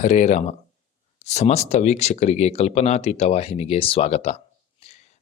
ಹರೇ ರಾಮ. ಸಮಸ್ತ ವೀಕ್ಷಕರಿಗೆ ಕಲ್ಪನಾತೀತ ವಾಹಿನಿಗೆ ಸ್ವಾಗತ.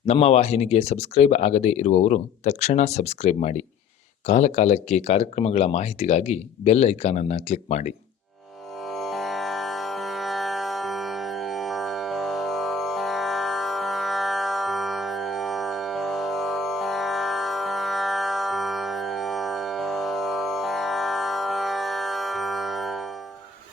ನಮ್ಮ ವಾಹಿನಿಗೆ ಸಬ್ಸ್ಕ್ರೈಬ್ ಆಗದೇ ಇರುವವರು ತಕ್ಷಣ ಸಬ್ಸ್ಕ್ರೈಬ್ ಮಾಡಿ. ಕಾಲಕಾಲಕ್ಕೆ ಕಾರ್ಯಕ್ರಮಗಳ ಮಾಹಿತಿಗಾಗಿ ಬೆಲ್ ಐಕಾನನ್ನು ಕ್ಲಿಕ್ ಮಾಡಿ.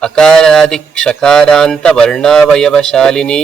ಅಕಾರಾದಿಕ್ಷಕಾರಾಂತ ವರ್ಣಾವಯವಶಾಲಿನಿ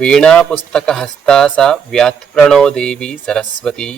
ವೀಣಾಪುಸ್ತಕ ಹಸ್ತಾ ಸಾ ವ್ಯಾತ್ಪ್ರಣೋ ದೇವಿ ಸರಸ್ವತಿ.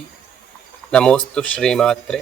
ನಮೋಸ್ತು ಶ್ರೀಮಾತ್ರೆ,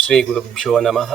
ಶ್ರೀ ಗುರುಭ್ಯೋ ನಮಃ.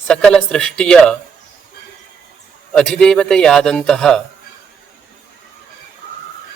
ಸಕಲ ಸೃಷ್ಟಿಯ ಅಧಿದೇವತೆಯಾದಂತಹ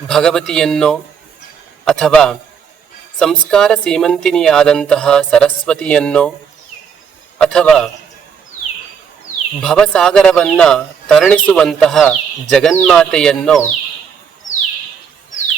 ಭಗವತಿಯನ್ನು ಅಥವಾ ಸಂಸ್ಕಾರ ಸೀಮಂತಿನಿಯಾದಂತಹ ಸರಸ್ವತಿಯನ್ನು ಅಥವಾ ಭವಸಾಗರವನ್ನ ತರಣಿಸುವಂತಹ ಜಗನ್ಮಾತೆಯನ್ನು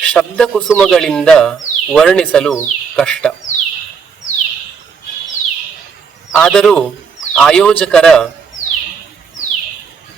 ಶಬ್ದಕುಸುಮಗಳಿಂದ ವರ್ಣಿಸಲು ಕಷ್ಟ. ಆದರೂ ಆಯೋಜಕರ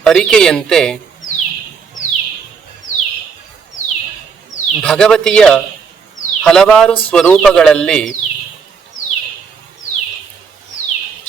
ಅರಿಕೆಯಂತೆ ಭಗವತಿಯ ಹಲವಾರು ಸ್ವರೂಪಗಳಲ್ಲಿ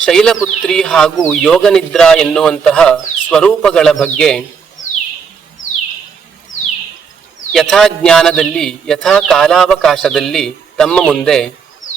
ಶೈಲಪುತ್ರಿ ಹಾಗೂ ಯೋಗನಿದ್ರಾ ಎನ್ನುವಂತಹ ಸ್ವರೂಪಗಳ ಬಗ್ಗೆ ಯಥಾಜ್ಞಾನದಲ್ಲಿ ಯಥಾ ಕಾಲಾವಕಾಶದಲ್ಲಿ ತಮ್ಮ ಮುಂದೆ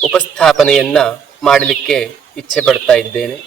ಉಪಸ್ಥಾಪನೆಯನ್ನ ಮಾಡಲಿಕ್ಕೆ ಇಚ್ಛೆ ಪಡ್ತಾ ಇದ್ದೇನೆ.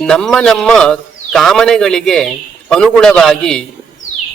ನಮ್ಮ ನಮ್ಮ ಕಾಮನೆಗಳಿಗೆ ಅನುಗುಣವಾಗಿ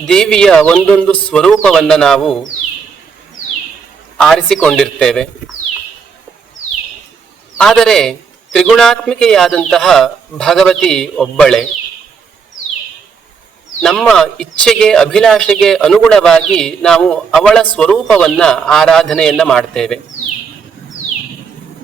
ದೇವಿಯ ಒಂದೊಂದು ಸ್ವರೂಪವನ್ನು ನಾವು ಆರಿಸಿಕೊಂಡಿರ್ತೇವೆ. ಆದರೆ ತ್ರಿಗುಣಾತ್ಮಿಕೆಯಾದಂತಹ ಭಗವತಿ ಒಬ್ಬಳೆ. ನಮ್ಮ ಇಚ್ಛೆಗೆ, ಅಭಿಲಾಷೆಗೆ ಅನುಗುಣವಾಗಿ ನಾವು ಅವಳ ಸ್ವರೂಪವನ್ನ ಆರಾಧನೆಯನ್ನ ಮಾಡ್ತೇವೆ.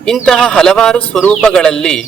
ಇಂತಹ ಹಲವಾರು ಸ್ವರೂಪಗಳಲ್ಲಿ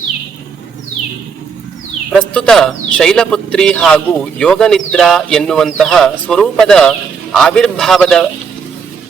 ಪ್ರಸ್ತುತ ಶೈಲಪುತ್ರಿ ಹಾಗೂ ಯೋಗನಿದ್ರಾ ಎನ್ನುವಂತಹ ಸ್ವರೂಪದ ಆವಿರ್ಭಾವದ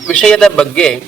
ವಿಷಯದ ಬಗ್ಗೆ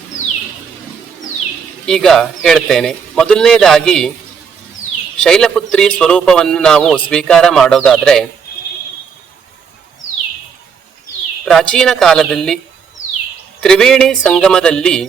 ಈಗ ಹೇಳ್ತೇನೆ. ಮೊದಲನೇದಾಗಿ, ಶೈಲಪುತ್ರಿ ಸ್ವರೂಪವನ್ನು ನಾವು ಸ್ವೀಕಾರ ಮಾಡೋದಾದರೆ, ಪ್ರಾಚೀನ ಕಾಲದಲ್ಲಿ ತ್ರಿವೇಣಿ ಸಂಗಮದಲ್ಲಿ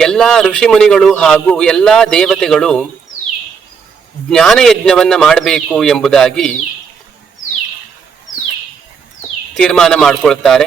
ಎಲ್ಲ ಋಷಿಮುನಿಗಳು ಹಾಗೂ ಎಲ್ಲ ದೇವತೆಗಳು ಜ್ಞಾನ ಯಜ್ಞವನ್ನ ಮಾಡಬೇಕು ಎಂಬುದಾಗಿ ತೀರ್ಮಾನ ಮಾಡಿಕೊಳ್ತಾರೆ.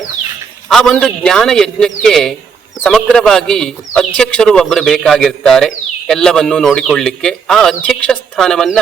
ಆ ಒಂದು ಜ್ಞಾನ ಯಜ್ಞಕ್ಕೆ ಸಮಗ್ರವಾಗಿ ಅಧ್ಯಕ್ಷರು ಒಬ್ಬರು ಬೇಕಾಗಿರ್ತಾರೆ ಎಲ್ಲವನ್ನೂ ನೋಡಿಕೊಳ್ಳಿಕ್ಕೆ. ಆ ಅಧ್ಯಕ್ಷ ಸ್ಥಾನವನ್ನ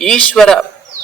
ಈಶ್ವರ,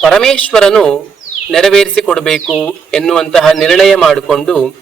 ಪರಮೇಶ್ವರನು ನೆರವೇರಿಸಿಕೊಡಬೇಕು ಎನ್ನುವಂತಹ ನಿರ್ಣಯ ಮಾಡಿಕೊಂಡು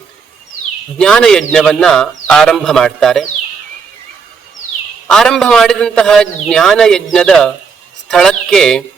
ಜ್ಞಾನ ಯಜ್ಞವನ್ನ ಆರಂಭ ಮಾಡ್ತಾರೆ. ಆರಂಭ ಮಾಡಿದಂತಹ ಜ್ಞಾನ ಯಜ್ಞದ ಸ್ಥಳಕ್ಕೆ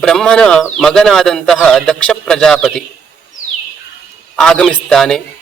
ಬ್ರಹ್ಮನ ಮಗನಾದಂತಹ ದಕ್ಷ ಪ್ರಜಾಪತಿ ಆಗಮಿಸ್ತಾನೆ.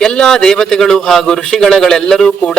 ಎಲ್ಲ ದೇವತೆಗಳು ಹಾಗೂ ಋಷಿಗಣಗಳೆಲ್ಲರೂ ಕೂಡ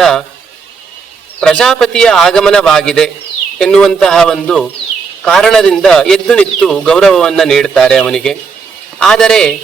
ಪ್ರಜಾಪತಿಯ ಆಗಮನವಾಗಿದೆ ಎನ್ನುವಂತಹ ಒಂದು ಕಾರಣದಿಂದ ಎದ್ದು ನಿಂತು ಗೌರವವನ್ನು ನೀಡುತ್ತಾರೆ ಅವನಿಗೆ. ಆದರೆ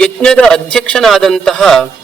ಯಜ್ಞದ ಅಧ್ಯಕ್ಷನಾದಂತಹ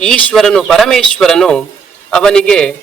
ಈಶ್ವರನು, ಪರಮೇಶ್ವರನು ಅವನಿಗೆ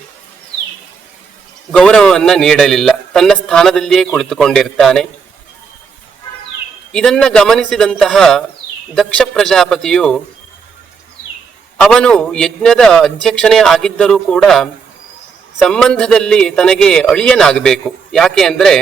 ಗೌರವವನ್ನು ನೀಡಲಿಲ್ಲ. ತನ್ನ ಸ್ಥಾನದಲ್ಲಿಯೇ ಕುಳಿತುಕೊಂಡಿರ್ತಾನೆ. ಇದನ್ನು ಗಮನಿಸಿದಂತಹ ದಕ್ಷ ಪ್ರಜಾಪತಿಯು ಅವನು ಯಜ್ಞದ ಅಧ್ಯಕ್ಷನೇ ಆಗಿದ್ದರೂ ಕೂಡ ಸಂಬಂಧದಲ್ಲಿ ತನಗೆ ಅಳಿಯನಾಗಬೇಕು. ಯಾಕೆ ಅಂದರೆ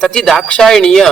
ಸತಿ ದಾಕ್ಷಾಯಣಿಯ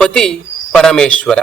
ಪತಿ ಪರಮೇಶ್ವರ.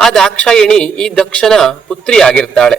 ಆ ದಾಕ್ಷಾಯಿಣಿ ಈ ದಕ್ಷನ ಪುತ್ರಿ ಆಗಿರ್ತಾಳೆ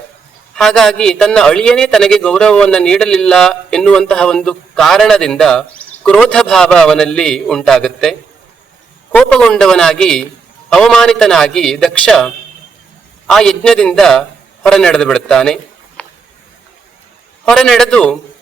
ಹಾಗಾಗಿ ತನ್ನ ಅಳಿಯನೇ ತನಗೆ ಗೌರವವನ್ನು ನೀಡಲಿಲ್ಲ ಎನ್ನುವಂತಹ ಒಂದು ಕಾರಣದಿಂದ ಕ್ರೋಧ ಭಾವ ಅವನಲ್ಲಿ ಉಂಟಾಗುತ್ತೆ. ಕೋಪಗೊಂಡವನಾಗಿ ಅವಮಾನಿತನಾಗಿ ದಕ್ಷ ಆ ಯಜ್ಞದಿಂದ ಹೊರ ನಡೆದು ಬಿಡುತ್ತಾನೆ. ಹೊರ ನಡೆದು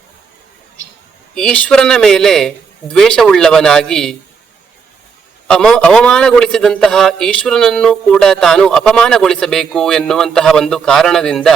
ಈಶ್ವರನ ಮೇಲೆ ದ್ವೇಷವುಳ್ಳವನಾಗಿ ಅಮ ಅವಮಾನಗೊಳಿಸಿದಂತಹ ಈಶ್ವರನನ್ನು ಕೂಡ ತಾನು ಅಪಮಾನಗೊಳಿಸಬೇಕು ಎನ್ನುವಂತಹ ಒಂದು ಕಾರಣದಿಂದ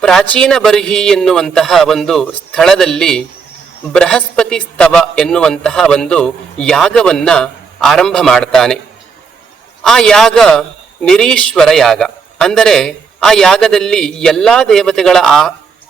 ಪ್ರಾಚೀನ ಬರ್ಹಿ ಎನ್ನುವಂತಹ ಒಂದು ಸ್ಥಳದಲ್ಲಿ ಬೃಹಸ್ಪತಿ ಸ್ತವ ಎನ್ನುವಂತಹ ಒಂದು ಯಾಗವನ್ನ ಆರಂಭ ಮಾಡ್ತಾನೆ. ಆ ಯಾಗ ನಿರೀಶ್ವರ ಯಾಗ. ಅಂದರೆ ಆ ಯಾಗದಲ್ಲಿ ಎಲ್ಲಾ ದೇವತೆಗಳ ಆ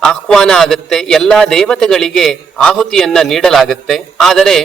ಆಹ್ವಾನ ಆಗುತ್ತೆ, ಎಲ್ಲಾ ದೇವತೆಗಳಿಗೆ ಆಹುತಿಯನ್ನ ನೀಡಲಾಗುತ್ತೆ. ಆದರೆ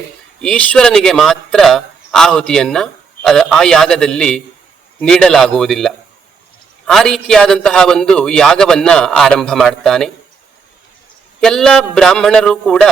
ಈಶ್ವರನಿಗೆ ಮಾತ್ರ ಆಹುತಿಯನ್ನ ಆ ಯಾಗದಲ್ಲಿ ನೀಡಲಾಗುವುದಿಲ್ಲ. ಆ ರೀತಿಯಾದಂತಹ ಒಂದು ಯಾಗವನ್ನ ಆರಂಭ ಮಾಡ್ತಾನೆ. ಎಲ್ಲ ಬ್ರಾಹ್ಮಣರು ಕೂಡ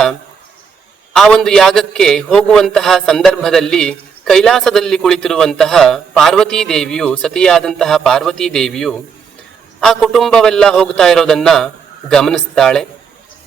ಆ ಒಂದು ಯಾಗಕ್ಕೆ ಹೋಗುವಂತಹ ಸಂದರ್ಭದಲ್ಲಿ ಕೈಲಾಸದಲ್ಲಿ ಕುಳಿತಿರುವಂತಹ ಪಾರ್ವತೀ ದೇವಿಯು, ಸತಿಯಾದಂತಹ ಪಾರ್ವತೀ ದೇವಿಯು ಆ ಕುಟುಂಬವೆಲ್ಲ ಹೋಗ್ತಾ ಇರೋದನ್ನ ಗಮನಿಸ್ತಾಳೆ.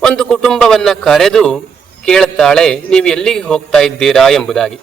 ಒಂದು ಕುಟುಂಬವನ್ನ ಕರೆದು ಕೇಳುತ್ತಾಳೆ, ನೀವು ಎಲ್ಲಿಗೆ ಹೋಗ್ತಾ ಇದ್ದೀರಾ? ಎಂಬುದಾಗಿ.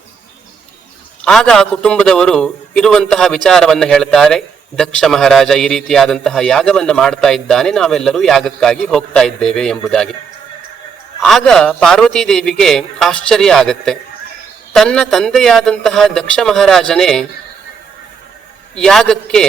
ಆಗ ಆ ಕುಟುಂಬದವರು ಇರುವಂತಹ ವಿಚಾರವನ್ನ ಹೇಳ್ತಾರೆ. ದಕ್ಷ ಮಹಾರಾಜ ಈ ರೀತಿಯಾದಂತಹ ಯಾಗವನ್ನ ಮಾಡ್ತಾ ಇದ್ದಾನೆ, ನಾವೆಲ್ಲರೂ ಯಾಗಕ್ಕಾಗಿ ಹೋಗ್ತಾ ಇದ್ದೇವೆ ಎಂಬುದಾಗಿ. ಆಗ ಪಾರ್ವತೀ ದೇವಿಗೆ ಆಶ್ಚರ್ಯ ಆಗತ್ತೆ. ತನ್ನ ತಂದೆಯಾದಂತಹ ದಕ್ಷ ಮಹಾರಾಜನೇ ಯಾಗಕ್ಕೆ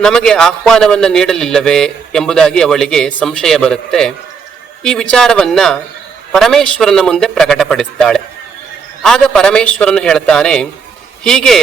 ನಮಗೆ ಆಹ್ವಾನವನ್ನು ನೀಡಲಿಲ್ಲವೇ ಎಂಬುದಾಗಿ ಅವಳಿಗೆ ಸಂಶಯ ಬರುತ್ತೆ. ಈ ವಿಚಾರವನ್ನ ಪರಮೇಶ್ವರನ ಮುಂದೆ ಪ್ರಕಟಪಡಿಸ್ತಾಳೆ. ಆಗ ಪರಮೇಶ್ವರನು ಹೇಳ್ತಾನೆ, ಹೀಗೆ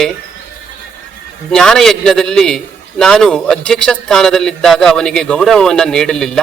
ಜ್ಞಾನಯಜ್ಞದಲ್ಲಿ ನಾನು ಅಧ್ಯಕ್ಷ ಸ್ಥಾನದಲ್ಲಿದ್ದಾಗ ಅವನಿಗೆ ಗೌರವವನ್ನು ನೀಡಲಿಲ್ಲ.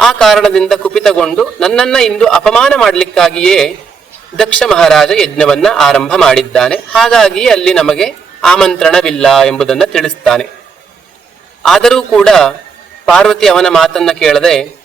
ಆ ಕಾರಣದಿಂದ ಕುಪಿತಗೊಂಡು ನನ್ನನ್ನು ಇಂದು ಅಪಮಾನ ಮಾಡಲಿಕ್ಕಾಗಿಯೇ ದಕ್ಷ ಮಹಾರಾಜ ಯಜ್ಞವನ್ನ ಆರಂಭ ಮಾಡಿದ್ದಾನೆ. ಹಾಗಾಗಿ ಅಲ್ಲಿ ನಮಗೆ ಆಮಂತ್ರಣವಿಲ್ಲ ಎಂಬುದನ್ನು ತಿಳಿಸ್ತಾನೆ. ಆದರೂ ಕೂಡ ಪಾರ್ವತಿ ಅವನ ಮಾತನ್ನ ಕೇಳದೆ,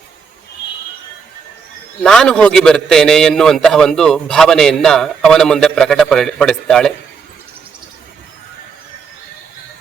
ನಾನು ಹೋಗಿ ಬರುತ್ತೇನೆ ಎನ್ನುವಂತಹ ಒಂದು ಭಾವನೆಯನ್ನ ಅವನ ಮುಂದೆ ಪ್ರಕಟ ಪಡಿಸ್ತಾಳೆ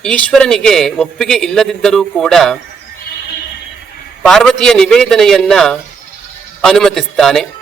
ಈಶ್ವರನಿಗೆ ಒಪ್ಪಿಗೆ ಇಲ್ಲದಿದ್ದರೂ ಕೂಡ ಪಾರ್ವತಿಯ ನಿವೇದನೆಯನ್ನ ಅನುಮತಿಸ್ತಾನೆ.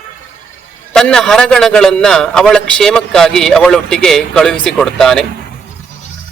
ತನ್ನ ಹರಗಣಗಳನ್ನ ಅವಳ ಕ್ಷೇಮಕ್ಕಾಗಿ ಅವಳೊಟ್ಟಿಗೆ ಕಳುಹಿಸಿಕೊಡ್ತಾನೆ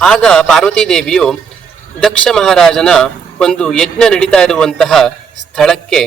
ಆಗ ಪಾರ್ವತಿ ದೇವಿಯು ದಕ್ಷ ಮಹಾರಾಜನ ಒಂದು ಯಜ್ಞ ನಡೀತಾ ಇರುವಂತಹ ಸ್ಥಳಕ್ಕೆ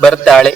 ಬರ್ತಾಳೆ.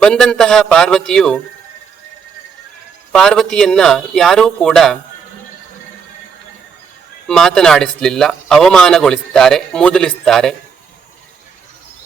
ಬಂದಂತಹ ಪಾರ್ವತಿಯು ಪಾರ್ವತಿಯನ್ನ ಯಾರೂ ಕೂಡ ಮಾತನಾಡಿಸಲಿಲ್ಲ, ಅವಮಾನಗೊಳಿಸ್ತಾರೆ, ಮೂದಲಿಸ್ತಾರೆ.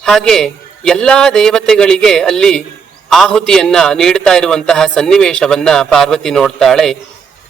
ಹಾಗೆ ಎಲ್ಲಾ ದೇವತೆಗಳಿಗೆ ಅಲ್ಲಿ ಆಹುತಿಯನ್ನ ನೀಡ್ತಾ ಇರುವಂತಹ ಸನ್ನಿವೇಶವನ್ನ ಪಾರ್ವತಿ ನೋಡ್ತಾಳೆ.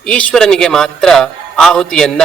ಈಶ್ವರನಿಗೆ ಮಾತ್ರ ಆಹುತಿಯನ್ನ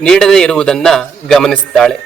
ನೀಡದೇ ಇರುವುದನ್ನ ಗಮನಿಸ್ತಾಳೆ.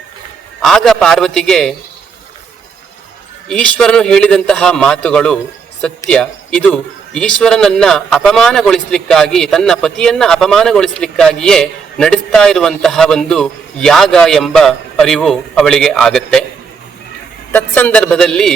ಆಗ ಪಾರ್ವತಿಗೆ ಈಶ್ವರನು ಹೇಳಿದಂತಹ ಮಾತುಗಳು ಸತ್ಯ. ಇದು ಈಶ್ವರನನ್ನ ಅಪಮಾನಗೊಳಿಸಲಿಕ್ಕಾಗಿ, ತನ್ನ ಪತಿಯನ್ನ ಅಪಮಾನಗೊಳಿಸಲಿಕ್ಕಾಗಿಯೇ ನಡೆಸ್ತಾ ಇರುವಂತಹ ಒಂದು ಯಾಗ ಎಂಬ ಅರಿವು ಅವಳಿಗೆ ಆಗತ್ತೆ. ತತ್ಸಂದರ್ಭದಲ್ಲಿ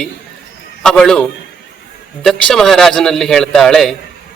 ಅವಳು ದಕ್ಷ ಮಹಾರಾಜನಲ್ಲಿ ಹೇಳ್ತಾಳೆ,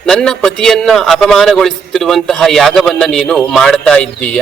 ನನ್ನ ಪತಿಯನ್ನ ಅಪಮಾನಗೊಳಿಸುತ್ತಿರುವಂತಹ ಯಾಗವನ್ನ ನೀನು ಮಾಡ್ತಾ ಇದ್ದೀಯ?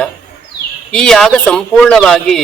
ಈ ಯಾಗ ಸಂಪೂರ್ಣವಾಗಿ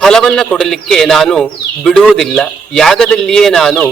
ಫಲವನ್ನ ಕೊಡಲಿಕ್ಕೆ ನಾನು ಬಿಡುವುದಿಲ್ಲ. ಯಾಗದಲ್ಲಿಯೇ ನಾನು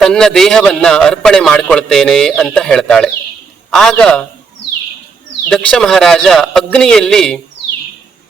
ತನ್ನ ದೇಹವನ್ನ ಅರ್ಪಣೆ ಮಾಡಿಕೊಳ್ತೇನೆ ಅಂತ ಹೇಳ್ತಾಳೆ. ಆಗ ದಕ್ಷ ಮಹಾರಾಜ ಅಗ್ನಿಯಲ್ಲಿ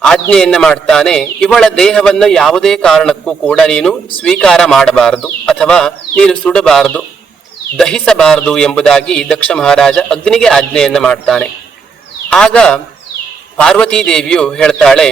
ಆಜ್ಞೆಯನ್ನ ಮಾಡ್ತಾನೆ, ಇವಳ ದೇಹವನ್ನು ಯಾವುದೇ ಕಾರಣಕ್ಕೂ ಕೂಡ ನೀನು ಸ್ವೀಕಾರ ಮಾಡಬಾರದು ಅಥವಾ ನೀನು ಸುಡಬಾರದು, ದಹಿಸಬಾರದು ಎಂಬುದಾಗಿ ದಕ್ಷ ಮಹಾರಾಜ ಅಗ್ನಿಗೆ ಆಜ್ಞೆಯನ್ನ ಮಾಡ್ತಾನೆ. ಆಗ ಪಾರ್ವತೀ ದೇವಿಯು ಹೇಳ್ತಾಳೆ,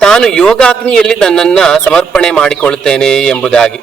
ತಾನು ಯೋಗಾಗ್ನಿಯಲ್ಲಿ ತನ್ನನ್ನ ಸಮರ್ಪಣೆ ಮಾಡಿಕೊಳ್ಳುತ್ತೇನೆ ಎಂಬುದಾಗಿ.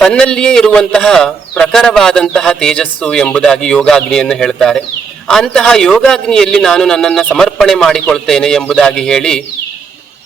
ತನ್ನಲ್ಲಿಯೇ ಇರುವಂತಹ ಪ್ರಖರವಾದಂತಹ ತೇಜಸ್ಸು ಎಂಬುದಾಗಿ ಯೋಗಾಗ್ನಿಯನ್ನು ಹೇಳ್ತಾರೆ. ಅಂತಹ ಯೋಗಾಗ್ನಿಯಲ್ಲಿ ನಾನು ನನ್ನನ್ನು ಸಮರ್ಪಣೆ ಮಾಡಿಕೊಳ್ತೇನೆ ಎಂಬುದಾಗಿ ಹೇಳಿ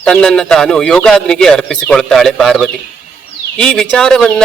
ತನ್ನನ್ನ ತಾನು ಯೋಗಾಗ್ನಿಗೆ ಅರ್ಪಿಸಿಕೊಳ್ತಾಳೆ ಪಾರ್ವತಿ. ಈ ವಿಚಾರವನ್ನ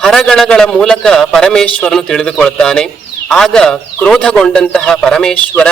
ಹರಗಣಗಳ ಮೂಲಕ ಪರಮೇಶ್ವರನು ತಿಳಿದುಕೊಳ್ತಾನೆ. ಆಗ ಕ್ರೋಧಗೊಂಡಂತಹ ಪರಮೇಶ್ವರ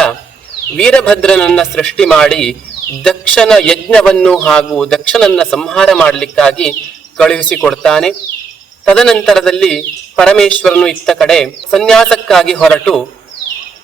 ವೀರಭದ್ರನನ್ನ ಸೃಷ್ಟಿ ಮಾಡಿ ದಕ್ಷನ ಯಜ್ಞವನ್ನು ಹಾಗೂ ದಕ್ಷನನ್ನ ಸಂಹಾರ ಮಾಡಲಿಕ್ಕಾಗಿ ಕಳುಹಿಸಿಕೊಡ್ತಾನೆ. ತದನಂತರದಲ್ಲಿ ಪರಮೇಶ್ವರನು ಇತ್ತ ಕಡೆ ಸನ್ಯಾಸಕ್ಕಾಗಿ ಹೊರಟು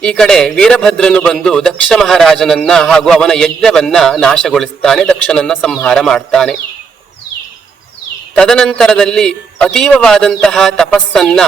ಈ ಕಡೆ ವೀರಭದ್ರನು ಬಂದು ದಕ್ಷ ಮಹಾರಾಜನನ್ನ ಹಾಗೂ ಅವನ ಯಜ್ಞವನ್ನ ನಾಶಗೊಳಿಸ್ತಾನೆ, ದಕ್ಷನನ್ನ ಸಂಹಾರ ಮಾಡ್ತಾನೆ. ತದನಂತರದಲ್ಲಿ ಅತೀವವಾದಂತಹ ತಪಸ್ಸನ್ನ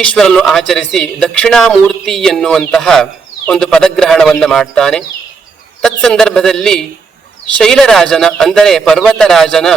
ಈಶ್ವರನು ಆಚರಿಸಿ ದಕ್ಷಿಣಾಮೂರ್ತಿ ಎನ್ನುವಂತಹ ಒಂದು ಪದಗ್ರಹಣವನ್ನ ಮಾಡ್ತಾನೆ. ತತ್ಸಂದರ್ಭದಲ್ಲಿ ಶೈಲರಾಜನ, ಅಂದರೆ ಪರ್ವತರಾಜನ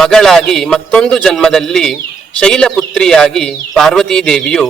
ಮಗಳಾಗಿ ಮತ್ತೊಂದು ಜನ್ಮದಲ್ಲಿ ಶೈಲಪುತ್ರಿಯಾಗಿ ಪಾರ್ವತೀ ದೇವಿಯು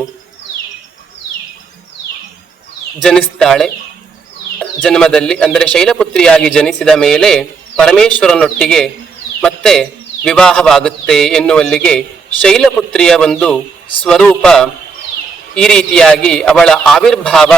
ಜನಿಸ್ತಾಳೆ. ಜನ್ಮದಲ್ಲಿ ಅಂದರೆ ಶೈಲಪುತ್ರಿಯಾಗಿ ಜನಿಸಿದ ಮೇಲೆ ಪರಮೇಶ್ವರನೊಟ್ಟಿಗೆ ಮತ್ತೆ ವಿವಾಹವಾಗುತ್ತೆ ಎನ್ನುವಲ್ಲಿಗೆ ಶೈಲಪುತ್ರಿಯ ಒಂದು ಸ್ವರೂಪ ಈ ರೀತಿಯಾಗಿ ಅವಳ ಆವಿರ್ಭಾವ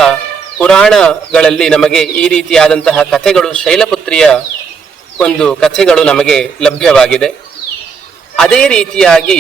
ಪುರಾಣಗಳಲ್ಲಿ ನಮಗೆ ಈ ರೀತಿಯಾದಂತಹ ಕಥೆಗಳು, ಶೈಲಪುತ್ರಿಯ ಒಂದು ಕಥೆಗಳು ನಮಗೆ ಲಭ್ಯವಾಗಿದೆ. ಅದೇ ರೀತಿಯಾಗಿ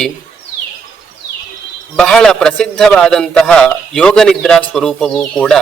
ಬಹಳ ಪ್ರಸಿದ್ಧವಾದಂತಹ ಯೋಗನಿದ್ರಾ ಸ್ವರೂಪವೂ ಕೂಡ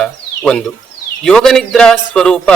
ಒಂದು. ಯೋಗನಿದ್ರಾ ಸ್ವರೂಪ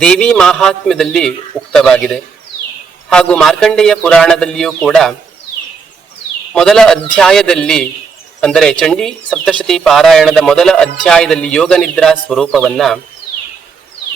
ದೇವಿ ಮಾಹಾತ್ಮ್ಯದಲ್ಲಿ ಉಕ್ತವಾಗಿದೆ. ಹಾಗೂ ಮಾರ್ಕಂಡೇಯ ಪುರಾಣದಲ್ಲಿಯೂ ಕೂಡ ಮೊದಲ ಅಧ್ಯಾಯದಲ್ಲಿ, ಅಂದರೆ ಚಂಡಿ ಸಪ್ತಶತಿ ಪಾರಾಯಣದ ಮೊದಲ ಅಧ್ಯಾಯದಲ್ಲಿ ಯೋಗನಿದ್ರಾ ಸ್ವರೂಪವನ್ನ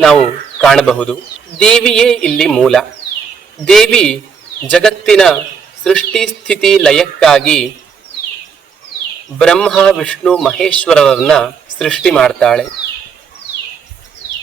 ನಾವು ಕಾಣಬಹುದು. ದೇವಿಯೇ ಇಲ್ಲಿ ಮೂಲ. ದೇವಿ ಜಗತ್ತಿನ ಸೃಷ್ಟಿ ಸ್ಥಿತಿ ಲಯಕ್ಕಾಗಿ ಬ್ರಹ್ಮ, ವಿಷ್ಣು, ಮಹೇಶ್ವರರನ್ನ ಸೃಷ್ಟಿ ಮಾಡ್ತಾಳೆ.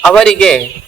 ಅವರಿಗೆ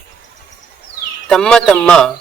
ತಮ್ಮ ತಮ್ಮ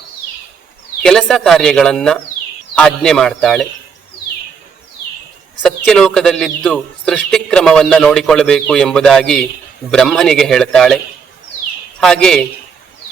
ಕೆಲಸ ಕಾರ್ಯಗಳನ್ನು ಆಜ್ಞೆ ಮಾಡ್ತಾಳೆ. ಸತ್ಯಲೋಕದಲ್ಲಿದ್ದು ಸೃಷ್ಟಿಕ್ರಮವನ್ನು ನೋಡಿಕೊಳ್ಳಬೇಕು ಎಂಬುದಾಗಿ ಬ್ರಹ್ಮನಿಗೆ ಹೇಳ್ತಾಳೆ. ಹಾಗೆ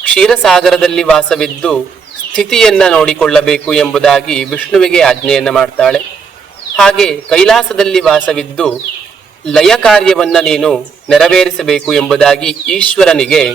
ಕ್ಷೀರಸಾಗರದಲ್ಲಿ ವಾಸವಿದ್ದು ಸ್ಥಿತಿಯನ್ನು ನೋಡಿಕೊಳ್ಳಬೇಕು ಎಂಬುದಾಗಿ ವಿಷ್ಣುವಿಗೆ ಆಜ್ಞೆಯನ್ನ ಮಾಡ್ತಾಳೆ. ಹಾಗೆ ಕೈಲಾಸದಲ್ಲಿ ವಾಸವಿದ್ದು ಲಯ ಕಾರ್ಯವನ್ನ ನೀನು ನೆರವೇರಿಸಬೇಕು ಎಂಬುದಾಗಿ ಈಶ್ವರನಿಗೆ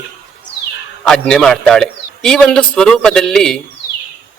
ಆಜ್ಞೆ ಮಾಡ್ತಾಳೆ. ಈ ಒಂದು ಸ್ವರೂಪದಲ್ಲಿ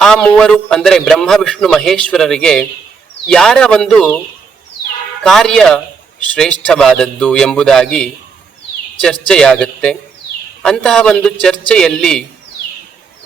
ಆ ಮೂವರು, ಅಂದರೆ ಬ್ರಹ್ಮ, ವಿಷ್ಣು, ಮಹೇಶ್ವರರಿಗೆ ಯಾರ ಒಂದು ಕಾರ್ಯ ಶ್ರೇಷ್ಠವಾದದ್ದು ಎಂಬುದಾಗಿ ಚರ್ಚೆಯಾಗುತ್ತೆ. ಅಂತಹ ಒಂದು ಚರ್ಚೆಯಲ್ಲಿ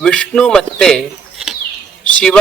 ವಿಷ್ಣು ಮತ್ತೆ ಶಿವ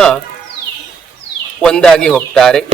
ಒಂದಾಗಿ ಹೋಗ್ತಾರೆ.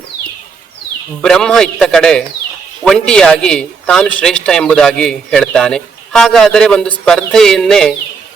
ಬ್ರಹ್ಮ ಇತ್ತ ಕಡೆ ಒಂಟಿಯಾಗಿ ತಾನು ಶ್ರೇಷ್ಠ ಎಂಬುದಾಗಿ ಹೇಳ್ತಾನೆ. ಹಾಗಾದರೆ ಒಂದು ಸ್ಪರ್ಧೆಯನ್ನೇ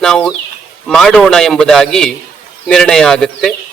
ನಾವು ಮಾಡೋಣ ಎಂಬುದಾಗಿ ನಿರ್ಣಯ ಆಗುತ್ತೆ.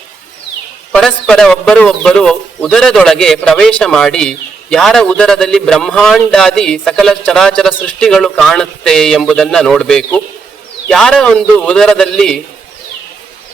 ಪರಸ್ಪರ ಒಬ್ಬರು ಒಬ್ಬರು ಉದರದೊಳಗೆ ಪ್ರವೇಶ ಮಾಡಿ ಯಾರ ಉದರದಲ್ಲಿ ಬ್ರಹ್ಮಾಂಡಾದಿ ಸಕಲ ಚರಾಚರ ಸೃಷ್ಟಿಗಳು ಕಾಣುತ್ತೆ ಎಂಬುದನ್ನ ನೋಡಬೇಕು. ಯಾರ ಒಂದು ಉದರದಲ್ಲಿ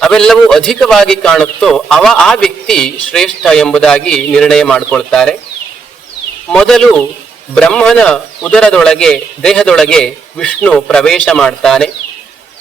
ಅವೆಲ್ಲವೂ ಅಧಿಕವಾಗಿ ಕಾಣುತ್ತೋ ಅವ ಆ ವ್ಯಕ್ತಿ ಶ್ರೇಷ್ಠ ಎಂಬುದಾಗಿ ನಿರ್ಣಯ ಮಾಡಿಕೊಳ್ತಾರೆ. ಮೊದಲು ಬ್ರಹ್ಮನ ಉದರದೊಳಗೆ, ದೇಹದೊಳಗೆ ವಿಷ್ಣು ಪ್ರವೇಶ ಮಾಡ್ತಾನೆ.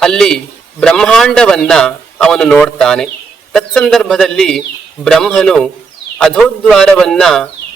ಅಲ್ಲಿ ಬ್ರಹ್ಮಾಂಡವನ್ನ ಅವನು ನೋಡ್ತಾನೆ. ತತ್ಸಂದರ್ಭದಲ್ಲಿ ಬ್ರಹ್ಮನು ಅಧೋದ್ವಾರವನ್ನ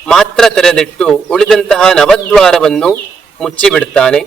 ಮಾತ್ರ ತೆರೆದಿಟ್ಟು ಉಳಿದಂತಹ ನವದ್ವಾರವನ್ನು ಮುಚ್ಚಿಬಿಡ್ತಾನೆ.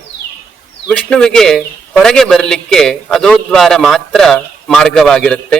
ವಿಷ್ಣುವಿಗೆ ಹೊರಗೆ ಬರಲಿಕ್ಕೆ ಅಧೋದ್ವಾರ ಮಾತ್ರ ಮಾರ್ಗವಾಗಿರುತ್ತೆ.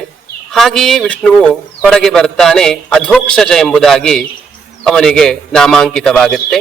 ಹಾಗೆಯೇ ವಿಷ್ಣುವು ಹೊರಗೆ ಬರ್ತಾನೆ ಅಧೋಕ್ಷಜ ಎಂಬುದಾಗಿ ಅವನಿಗೆ ನಾಮಾಂಕಿತವಾಗುತ್ತೆ.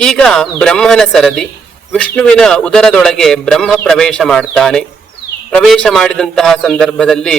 ಈಗ ಬ್ರಹ್ಮನ ಸರದಿ, ವಿಷ್ಣುವಿನ ಉದರದೊಳಗೆ ಬ್ರಹ್ಮ ಪ್ರವೇಶ ಮಾಡ್ತಾನೆ. ಪ್ರವೇಶ ಮಾಡಿದಂತಹ ಸಂದರ್ಭದಲ್ಲಿ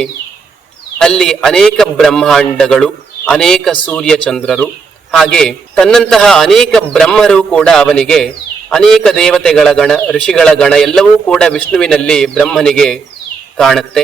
ಅಲ್ಲಿ ಅನೇಕ ಬ್ರಹ್ಮಾಂಡಗಳು, ಅನೇಕ ಸೂರ್ಯ ಚಂದ್ರರು ಹಾಗೆ ತನ್ನಂತಹ ಅನೇಕ ಬ್ರಹ್ಮರು ಕೂಡ ಅವನಿಗೆ ಅನೇಕ ದೇವತೆಗಳ ಗಣ, ಋಷಿಗಳ ಗಣ ಎಲ್ಲವೂ ಕೂಡ ವಿಷ್ಣುವಿನಲ್ಲಿ ಬ್ರಹ್ಮನಿಗೆ ಕಾಣುತ್ತೆ.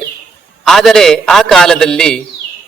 ಆದರೆ ಆ ಕಾಲದಲ್ಲಿ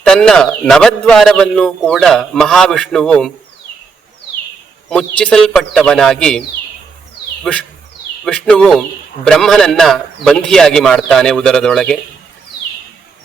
ತನ್ನ ನವದ್ವಾರವನ್ನು ಕೂಡ ಮಹಾವಿಷ್ಣುವು ಮುಚ್ಚಿಸಲ್ಪಟ್ಟವನಾಗಿ ವಿಷ್, ವಿಷ್ಣುವು ಬ್ರಹ್ಮನನ್ನ ಬಂಧಿಯಾಗಿ ಮಾಡ್ತಾನೆ ಉದರದೊಳಗೆ.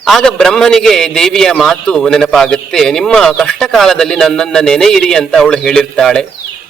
ಆಗ ಬ್ರಹ್ಮನಿಗೆ ದೇವಿಯ ಮಾತು ನೆನಪಾಗುತ್ತೆ. ನಿಮ್ಮ ಕಷ್ಟ ಕಾಲದಲ್ಲಿ ನನ್ನನ್ನ ನೆನೆಯಿರಿ ಅಂತ ಅವಳು ಹೇಳಿರ್ತಾಳೆ.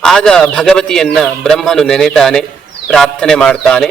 ಆಗ ಭಗವತಿಯನ್ನ ಬ್ರಹ್ಮನು ನೆನೆತಾನೆ, ಪ್ರಾರ್ಥನೆ ಮಾಡ್ತಾನೆ.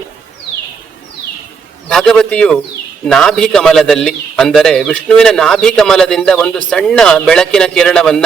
ಭಗವತಿಯು ನಾಭಿ ಕಮಲದಲ್ಲಿ ಅಂದರೆ ವಿಷ್ಣುವಿನ ನಾಭಿ ಕಮಲದಿಂದ ಒಂದು ಸಣ್ಣ ಬೆಳಕಿನ ಕಿರಣವನ್ನ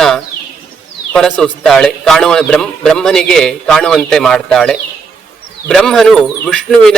ಹೊರಸೂಸ್ತಾಳೆ, ಕಾಣುವ ಬ್ರಹ್ಮ, ಬ್ರಹ್ಮನಿಗೆ ಕಾಣುವಂತೆ ಮಾಡ್ತಾಳೆ. ಬ್ರಹ್ಮನು ವಿಷ್ಣುವಿನ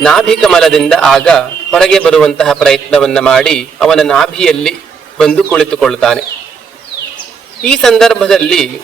ನಾಭಿ ಕಮಲದಿಂದ ಆಗ ಹೊರಗೆ ಬರುವಂತಹ ಪ್ರಯತ್ನವನ್ನ ಮಾಡಿ ಅವನ ನಾಭಿಯಲ್ಲಿ ಬಂದು ಕುಳಿತುಕೊಳ್ತಾನೆ. ಈ ಸಂದರ್ಭದಲ್ಲಿ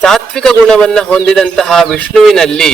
ಸಾತ್ವಿಕ ಗುಣವನ್ನ ಹೊಂದಿದಂತಹ ವಿಷ್ಣುವಿನಲ್ಲಿ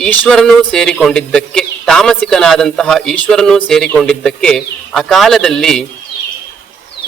ಈಶ್ವರನೂ ಸೇರಿಕೊಂಡಿದ್ದಕ್ಕೆ, ತಾಮಸಿಕನಾದಂತಹ ಈಶ್ವರನೂ ಸೇರಿಕೊಂಡಿದ್ದಕ್ಕೆ ಅಕಾಲದಲ್ಲಿ ಕಾಲದಲ್ಲಿ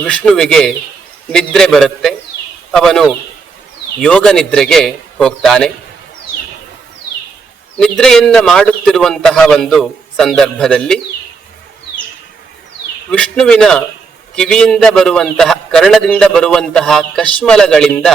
ವಿಷ್ಣುವಿಗೆ ನಿದ್ರೆ ಬರುತ್ತೆ. ಅವನು ಯೋಗ ನಿದ್ರೆಗೆ ಹೋಗ್ತಾನೆ. ನಿದ್ರೆಯಿಂದ ಮಾಡುತ್ತಿರುವಂತಹ ಒಂದು ಸಂದರ್ಭದಲ್ಲಿ ವಿಷ್ಣುವಿನ ಕಿವಿಯಿಂದ ಬರುವಂತಹ, ಕರ್ಣದಿಂದ ಬರುವಂತಹ ಕಶ್ಮಲಗಳಿಂದ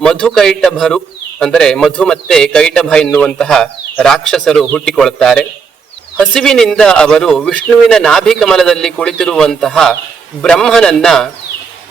ಮಧುಕೈಟಭರು ಅಂದರೆ ಮಧು ಮತ್ತೆ ಕೈಟಭ ಎನ್ನುವಂತಹ ರಾಕ್ಷಸರು ಹುಟ್ಟಿಕೊಳ್ತಾರೆ ಹಸಿವಿನಿಂದ ಅವರು ವಿಷ್ಣುವಿನ ನಾಭಿ ಕಮಲದಲ್ಲಿ ಕುಳಿತಿರುವಂತಹ ಬ್ರಹ್ಮನನ್ನ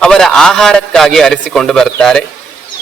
ಅವರ ಆಹಾರಕ್ಕಾಗಿ ಅರಿಸಿಕೊಂಡು ಬರ್ತಾರೆ.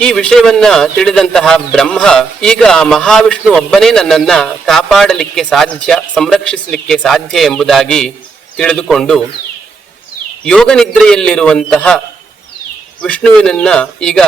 ಈ ವಿಷಯವನ್ನ ತಿಳಿದಂತಹ ಬ್ರಹ್ಮ ಈಗ ಮಹಾವಿಷ್ಣು ಒಬ್ಬನೇ ನನ್ನನ್ನ ಕಾಪಾಡಲಿಕ್ಕೆ ಸಾಧ್ಯ, ಸಂರಕ್ಷಿಸಲಿಕ್ಕೆ ಸಾಧ್ಯ ಎಂಬುದಾಗಿ ತಿಳಿದುಕೊಂಡು ಯೋಗ ನಿದ್ರೆಯಲ್ಲಿರುವಂತಹ ವಿಷ್ಣುವಿನನ್ನ ಈಗ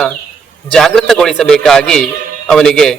ಜಾಗೃತಗೊಳಿಸಬೇಕಾಗಿ ಅವನಿಗೆ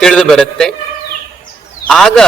ತಿಳಿದು ಬರುತ್ತೆ. ಆಗ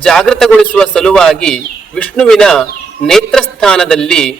ಜಾಗೃತಗೊಳಿಸುವ ಸಲುವಾಗಿ ವಿಷ್ಣುವಿನ ನೇತ್ರಸ್ಥಾನದಲ್ಲಿ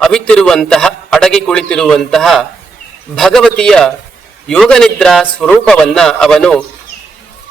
ಅವಿತಿರುವಂತಹ, ಅಡಗಿ ಕುಳಿತಿರುವಂತಹ ಭಗವತಿಯ ಯೋಗನಿದ್ರಾ ಸ್ವರೂಪವನ್ನ ಅವನು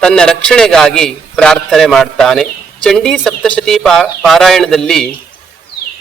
ತನ್ನ ರಕ್ಷಣೆಗಾಗಿ ಪ್ರಾರ್ಥನೆ ಮಾಡ್ತಾನೆ. ಚಂಡೀ ಸಪ್ತಶತಿ ಪಾ, ಪಾರಾಯಣದಲ್ಲಿ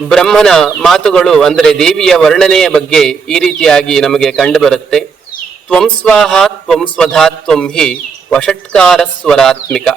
ಬ್ರಹ್ಮನ ಮಾತುಗಳು ಅಂದರೆ ದೇವಿಯ ವರ್ಣನೆಯ ಬಗ್ಗೆ ಈ ರೀತಿಯಾಗಿ ನಮಗೆ ಕಂಡುಬರುತ್ತೆ. ತ್ವಂ ಸ್ವಾಹ, ತ್ವಂ ಸ್ವಧಾ ಹಿ ವಷಟ್ಕಾರ ಸ್ವರಾತ್ಮಿಕ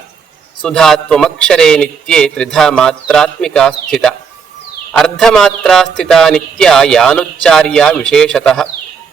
ಸುಧಾ ತ್ವಮಕ್ಷರೇ ನಿತ್ಯೆ ತ್ರಿಧಾ ಮಾತ್ರಾತ್ಮಿಕ ಸ್ಥಿತ. ಅರ್ಧ ಮಾತ್ರ ಸ್ಥಿತ ನಿತ್ಯ ಯಾನುಚ್ಚಾರ್ಯ ವಿಶೇಷತಃ.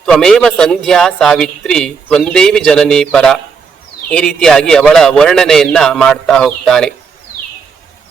ತ್ವಮೇವ ಸಂಧ್ಯಾ ಸಾವಿತ್ರಿ ತ್ವಂದೇವಿ ಜನನಿ ಪರ. ಈ ರೀತಿಯಾಗಿ ಅವಳ ವರ್ಣನೆಯನ್ನ ಮಾಡ್ತಾ ಹೋಗ್ತಾನೆ.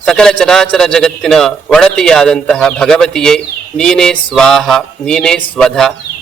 ಸಕಲ ಚರಾಚರ ಜಗತ್ತಿನ ಒಡತಿಯಾದಂತಹ ಭಗವತಿಯೇ, ನೀನೇ ಸ್ವಾಹ, ನೀನೇ ಸ್ವಧ,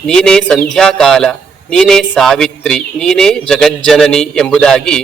ನೀನೇ ಸಂಧ್ಯಾಕಾಲ ನೀನೇ ಸಾವಿತ್ರಿ, ನೀನೇ ಜಗಜ್ಜನನಿ ಎಂಬುದಾಗಿ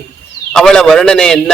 ಅವಳ ವರ್ಣನೆಯನ್ನ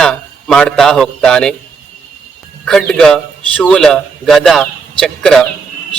ಮಾಡ್ತಾ ಹೋಗ್ತಾನೆ. ಖಡ್ಗ, ಶೂಲ, ಗದ, ಚಕ್ರ,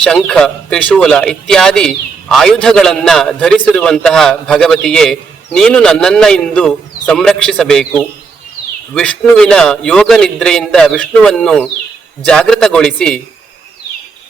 ಶಂಖ, ತ್ರಿಶೂಲ ಇತ್ಯಾದಿ ಆಯುಧಗಳನ್ನ ಧರಿಸಿರುವಂತಹ ಭಗವತಿಯೇ, ನೀನು ನನ್ನನ್ನ ಇಂದು ಸಂರಕ್ಷಿಸಬೇಕು. ವಿಷ್ಣುವಿನ ಯೋಗ ನಿದ್ರೆಯಿಂದ ವಿಷ್ಣುವನ್ನು ಜಾಗೃತಗೊಳಿಸಿ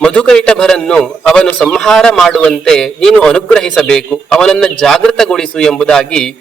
ಮಧುಕೈಟಭರನ್ನು ಅವನು ಸಂಹಾರ ಮಾಡುವಂತೆ ನೀನು ಅನುಗ್ರಹಿಸಬೇಕು. ಅವನನ್ನ ಜಾಗೃತಗೊಳಿಸು ಎಂಬುದಾಗಿ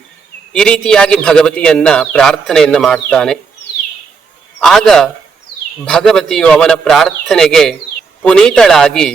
ಈ ರೀತಿಯಾಗಿ ಭಗವತಿಯನ್ನ ಪ್ರಾರ್ಥನೆಯನ್ನ ಮಾಡ್ತಾನೆ. ಆಗ ಭಗವತಿಯು ಅವನ ಪ್ರಾರ್ಥನೆಗೆ ಪುನೀತಳಾಗಿ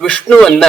ವಿಷ್ಣುವನ್ನ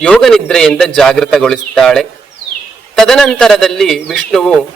ಯೋಗ ನಿದ್ರೆಯಿಂದ ಜಾಗೃತಗೊಳಿಸುತ್ತಾಳೆ ತದನಂತರದಲ್ಲಿ ವಿಷ್ಣುವು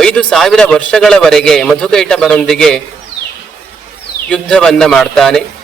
ಐದು ಸಾವಿರ ವರ್ಷಗಳವರೆಗೆ ಮಧುಕೈಟಭರೊಂದಿಗೆ ಯುದ್ಧವನ್ನ ಮಾಡ್ತಾನೆ.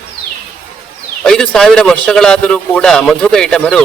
ಐದು ಸಾವಿರ ವರ್ಷಗಳಾದರೂ ಕೂಡ ಮಧುಕೈಟಭರು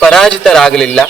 ಪರಾಜಿತರಾಗಲಿಲ್ಲ.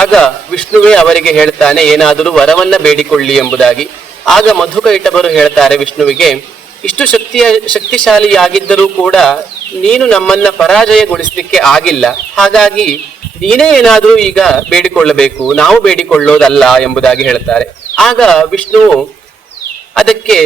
ಆಗ ವಿಷ್ಣುವೇ ಅವರಿಗೆ ಹೇಳ್ತಾನೆ, ಏನಾದರೂ ವರವನ್ನ ಬೇಡಿಕೊಳ್ಳಿ ಎಂಬುದಾಗಿ. ಆಗ ಮಧುಕೈಟಭರು ಹೇಳ್ತಾರೆ ವಿಷ್ಣುವಿಗೆ, ಇಷ್ಟು ಶಕ್ತಿಯ, ಶಕ್ತಿಶಾಲಿಯಾಗಿದ್ದರೂ ಕೂಡ ನೀನು ನಮ್ಮನ್ನ ಪರಾಜಯಗೊಳಿಸಲಿಕ್ಕೆ ಆಗಿಲ್ಲ. ಹಾಗಾಗಿ ನೀನೇ ಏನಾದರೂ ಈಗ ಬೇಡಿಕೊಳ್ಳಬೇಕು, ನಾವು ಬೇಡಿಕೊಳ್ಳೋದಲ್ಲ ಎಂಬುದಾಗಿ ಹೇಳ್ತಾರೆ. ಆಗ ವಿಷ್ಣುವು ಅದಕ್ಕೆ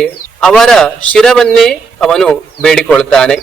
ಅವರ ಶಿರವನ್ನೇ ಅವನು ಬೇಡಿಕೊಳ್ತಾನೆ.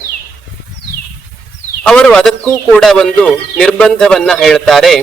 ಅವರು ಅದಕ್ಕೂ ಕೂಡ ಒಂದು ನಿರ್ಬಂಧವನ್ನ ಹೇಳ್ತಾರೆ.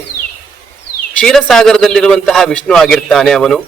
ಕ್ಷೀರಸಾಗರದಲ್ಲಿರುವಂತಹ ವಿಷ್ಣು ಆಗಿರ್ತಾನೆ ಅವನು.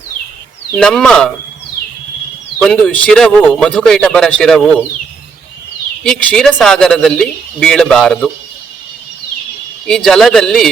ನಮ್ಮ ಒಂದು ಶಿರವು ಮಧುಕೈಟಪರ ಶಿರವು ಈ ಕ್ಷೀರಸಾಗರದಲ್ಲಿ ಬೀಳಬಾರದು. ಈ ಜಲದಲ್ಲಿ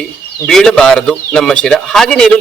ಬೀಳಬಾರದು ನಮ್ಮ ಶಿರ. ಹಾಗೆ ನೀನು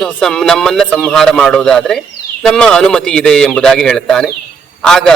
ನಮ್ಮನ್ನ ಸಂಹಾರ ಮಾಡೋದಾದ್ರೆ ನಮ್ಮ ಅನುಮತಿ ಇದೆ ಎಂಬುದಾಗಿ ಹೇಳ್ತಾನೆ. ಆಗ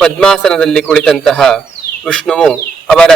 ಪದ್ಮಾಸನದಲ್ಲಿ ಕುಳಿತಂತಹ ವಿಷ್ಣುವು ಅವರ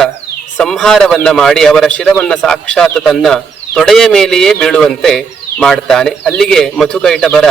ಸಂಹಾರವನ್ನ ಮಾಡಿ ಅವರ ಶಿರವನ್ನ ಸಾಕ್ಷಾತ್ ತನ್ನ ತೊಡೆಯ ಮೇಲೆಯೇ ಬೀಳುವಂತೆ ಮಾಡ್ತಾನೆ. ಅಲ್ಲಿಗೆ ಮಧುಕೈಟಭರ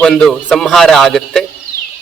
ಒಂದು ಸಂಹಾರ ಆಗುತ್ತೆ.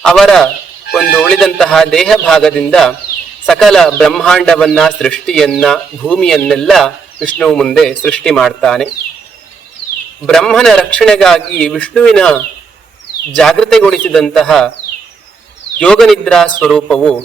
ಅವರ ಒಂದು ಉಳಿದಂತಹ ದೇಹ ಭಾಗದಿಂದ ಸಕಲ ಬ್ರಹ್ಮಾಂಡವನ್ನ, ಸೃಷ್ಟಿಯನ್ನ, ಭೂಮಿಯನ್ನೆಲ್ಲ ವಿಷ್ಣುವು ಮುಂದೆ ಸೃಷ್ಟಿ ಮಾಡ್ತಾನೆ. ಬ್ರಹ್ಮನ ರಕ್ಷಣೆಗಾಗಿ ವಿಷ್ಣುವಿನ ಜಾಗೃತೆಗೊಳಿಸಿದಂತಹ ಯೋಗನಿದ್ರಾ ಸ್ವರೂಪವು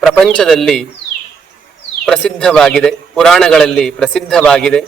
ಪ್ರಪಂಚದಲ್ಲಿ ಪ್ರಸಿದ್ಧವಾಗಿದೆ. ಪುರಾಣಗಳಲ್ಲಿ ಪ್ರಸಿದ್ಧವಾಗಿದೆ.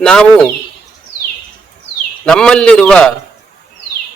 ನಾವು ನಮ್ಮಲ್ಲಿರುವ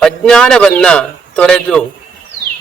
ಅಜ್ಞಾನವನ್ನು ತೊರೆದು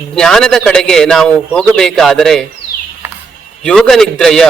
ಜ್ಞಾನದ ಕಡೆಗೆ ನಾವು ಹೋಗಬೇಕಾದರೆ ಯೋಗ ನಿದ್ರೆಯ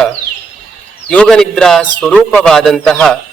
ಯೋಗ ಸ್ವರೂಪವಾದಂತಹ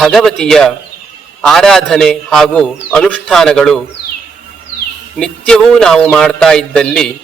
ಭಗವತಿಯ ಆರಾಧನೆ ಹಾಗೂ ಅನುಷ್ಠಾನಗಳು ನಿತ್ಯವೂ ನಾವು ಮಾಡ್ತಾ ಇದ್ದಲ್ಲಿ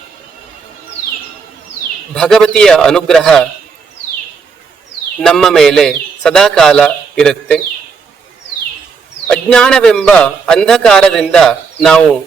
ಭಗವತಿಯ ಅನುಗ್ರಹ ನಮ್ಮ ಮೇಲೆ ಸದಾಕಾಲ ಇರುತ್ತೆ. ಅಜ್ಞಾನವೆಂಬ ಅಂಧಕಾರದಿಂದ ನಾವು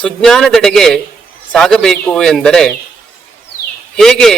ಸುಜ್ಞಾನದೆಡೆಗೆ ಸಾಗಬೇಕು ಎಂದರೆ ಹೇಗೆ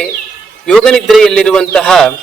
ಯೋಗನಿದ್ರೆಯಲ್ಲಿರುವಂತಹ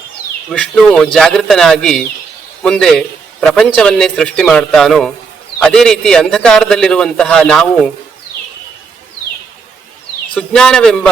ವಿಷ್ಣು ಜಾಗೃತನಾಗಿ ಮುಂದೆ ಪ್ರಪಂಚವನ್ನೇ ಸೃಷ್ಟಿ ಮಾಡ್ತಾನೋ, ಅದೇ ರೀತಿ ಅಂಧಕಾರದಲ್ಲಿರುವಂತಹ ನಾವು ಸುಜ್ಞಾನವೆಂಬ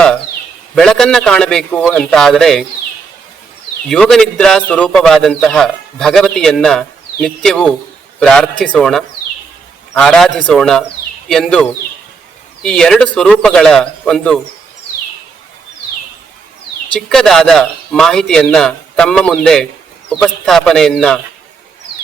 ಬೆಳಕನ್ನ ಕಾಣಬೇಕು ಅಂತ ಆದರೆ ಯೋಗನಿದ್ರಾ ಸ್ವರೂಪವಾದಂತಹ ಭಗವತಿಯನ್ನ ನಿತ್ಯವೂ ಪ್ರಾರ್ಥಿಸೋಣ, ಆರಾಧಿಸೋಣ ಎಂದು ಈ ಎರಡು ಸ್ವರೂಪಗಳ ಒಂದು ಚಿಕ್ಕದಾದ ಮಾಹಿತಿಯನ್ನ ತಮ್ಮ ಮುಂದೆ ಉಪಸ್ಥಾಪನೆಯನ್ನ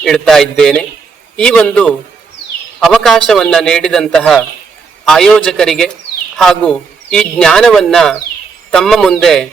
ಇಡ್ತಾ ಇದ್ದೇನೆ. ಈ ಒಂದು ಅವಕಾಶವನ್ನ ನೀಡಿದಂತಹ ಆಯೋಜಕರಿಗೆ ಹಾಗೂ ಈ ಜ್ಞಾನವನ್ನ ತಮ್ಮ ಮುಂದೆ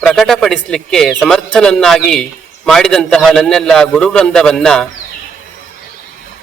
ಪ್ರಕಟಪಡಿಸಲಿಕ್ಕೆ ಸಮರ್ಥನನ್ನಾಗಿ ಮಾಡಿದಂತಹ ನನ್ನೆಲ್ಲ ಗುರುವೃಂದವನ್ನ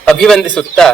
ಅಭಿವಂದಿಸುತ್ತಾ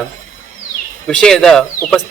ವಿಷಯದ ಉಪಸ್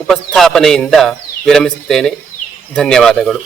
ಉಪಸ್ಥಾಪನೆಯಿಂದ ವಿರಮಿಸುತ್ತೇನೆ. ಧನ್ಯವಾದಗಳು.